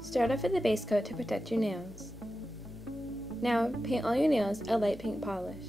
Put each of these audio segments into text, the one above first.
Start off with a base coat to protect your nails. Now, paint all your nails a light pink polish.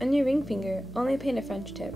On your ring finger, only paint a French tip.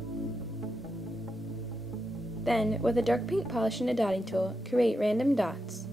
Then, with a dark pink polish and a dotting tool, create random dots.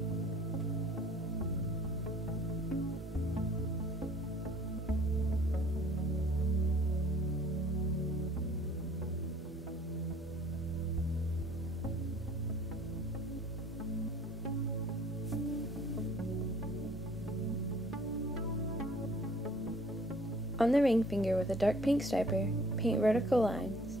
On the ring finger with a dark pink striper, paint vertical lines.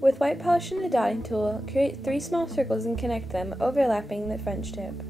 With white polish and a dotting tool, create three small circles and connect them, overlapping the French tip.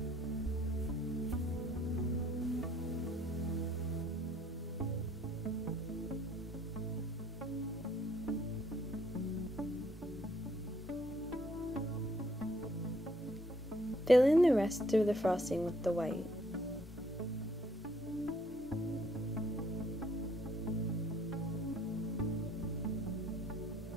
Fill in the rest through the frosting with the white.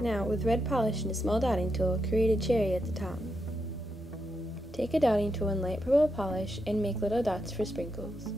Now, with red polish and a small dotting tool, create a cherry at the top. Take a dotting tool and light purple polish and make little dots for sprinkles.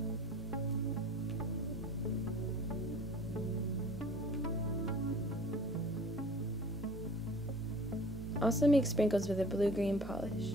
Also make sprinkles with a blue-green polish.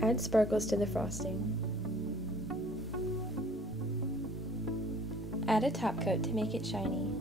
Add sparkles to the frosting. Add a top coat to make it shiny.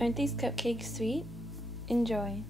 Aren't these cupcakes sweet? Enjoy.